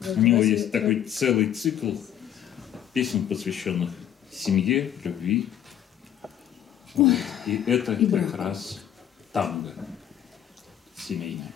У него есть такой целый цикл песен, посвященных семье, любви. Вот. И это И как раз танго семейное.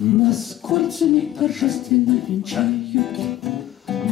Нас кольцами торжественно венчают,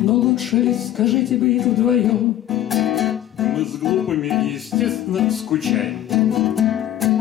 Но лучше скажите, быть вдвоем? Мы с глупыми, естественно, скучаем.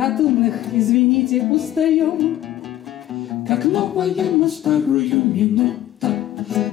От умных, извините, устаем. Как новая на старую минута,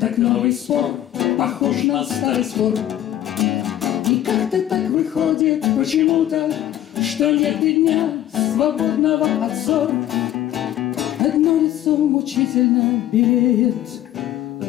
Так новый спор похож на старый спор. И как-то так выходит почему-то, Что нет и дня свободного от ссор. Одно лицо мучительно белеет,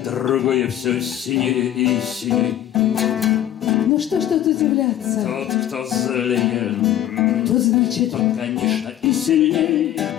Другое все синее и синее. Ну что ж тут удивляться, Тот, кто злее, тут значит тот, конечно, и сильнее.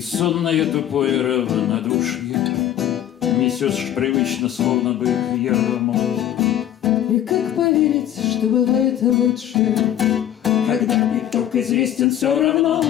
И сонное тупое равнодушие Несешь привычно, словно бы к ярму. И как поверить, что бывает лучше, Когда итог известен все равно,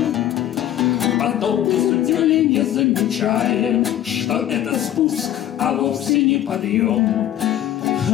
Потом без удивления замечаем, Что это спуск, а вовсе не подъем.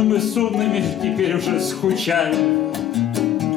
Мы с умными теперь уже скучаем,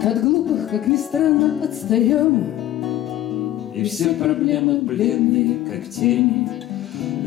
От глупых, как ни странно, отстаем. И все проблемы бледные, как тени.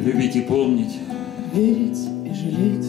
Любить и помнить Верить и жалеть,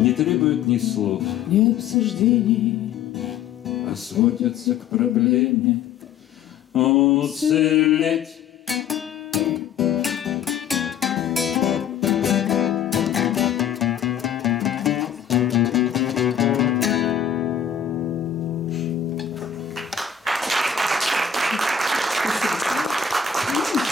не требуют ни слов, ни обсуждений. А сводятся к проблеме уцелеть.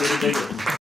Get it bigger.